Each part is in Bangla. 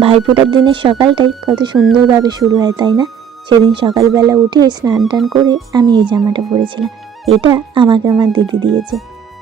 ভাইফোঁটার দিনের সকালটাই কত সুন্দরভাবে শুরু হয়, তাই না? সেদিন সকালবেলা উঠে স্নান টান করে আমি এই জামাটা পরেছিলাম। এটা আমাকে আমার দিদি দিয়েছে।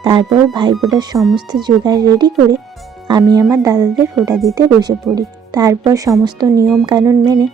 তারপর ভাইফোঁটার সমস্ত জোগাড় রেডি করে আমি আমার দাদাদের ফোঁটা দিতে বসে পড়ি। তারপর সমস্ত নিয়ম কানুন মেনে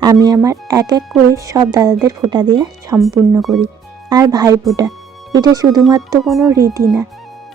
আমি আমার এক এক করে সব দাদাদের ফোঁটা দেওয়া সম্পূর্ণ করি। আর ভাইফোঁটা, এটা শুধুমাত্র কোনো রীতি না,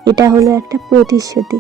এটা হলো একটা প্রতিশ্রুতি,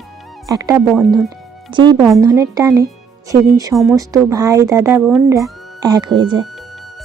একটা বন্ধন। যেই বন্ধনের টানে সেদিন সমস্ত ভাই, দাদা, বোনরা এক হয়ে যায়।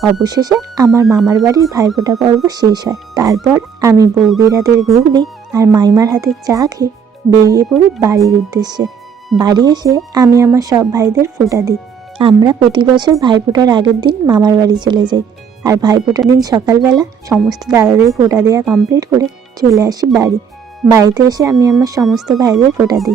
অবশেষে আমার মামার বাড়ির ভাইফোঁটা পর্ব শেষ হয়। তারপর আমি বৌদির হাতের ঘুগনি আর মাইমার হাতে চা খেয়ে বেরিয়ে পড়ি বাড়ির উদ্দেশ্যে। বাড়ি এসে আমি আমার সব ভাইদের ফোঁটা দিই। আমরা প্রতি বছর ভাইফোঁটার আগের দিন মামার বাড়ি চলে যাই আর ভাইফোঁটার দিন সকালবেলা সমস্ত দাদাদের ফোঁটা দেওয়া কমপ্লিট করে চলে আসি বাড়ি। বাড়িতে এসে আমি আমার সমস্ত ভাইদের ফোঁটা দিই।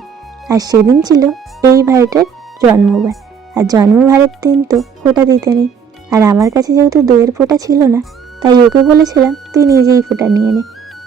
আর সেদিন ছিল এই ভাইটার জন্মবার। আর জন্মবারের দিন তো ফোঁটা দিতে নেই। আর আমার কাছে যেহেতু দইয়ের ফোঁটা ছিল না, তাই ওকে বলেছিলাম, তুই নিজেই ফোঁটা নিয়ে নে।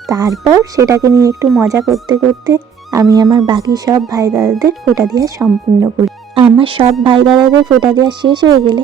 তারপর সেটাকে নিয়ে একটু মজা করতে করতে আমি আমার বাকি সব ভাই দাদাদের ফোঁটা দেওয়া সম্পূর্ণ করি। আমার সব ভাই দাদাদের ফোঁটা দেওয়া শেষ হয়ে গেলে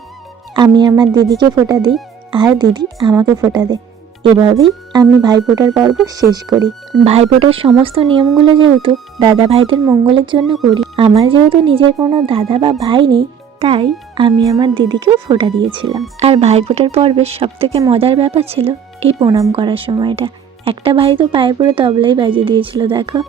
আমি আমার দিদিকে ফোঁটা দিই, আর দিদি আমাকে ফোঁটা দেয়। এভাবেই আমি ভাইফোঁটার পর্ব শেষ করি। ভাইফোঁটার সমস্ত নিয়মগুলো যেহেতু দাদা ভাইদের মঙ্গলের জন্য করি, আমার যেহেতু নিজের কোনো দাদা বা ভাই নেই, তাই আমি আমার দিদিকেও ফোঁটা দিয়েছিলাম। আর ভাইফোঁটার পর্বের সব থেকে মজার ব্যাপার ছিল এই প্রণাম করার সময়টা। একটা ভাই তো পায়ে পড়ে তবলাই বাজিয়ে দিয়েছিল, দেখো।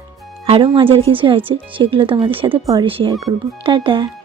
আরও মজার কিছু আছে, সেগুলো তোমাদের সাথে পরে শেয়ার করব। টাটা।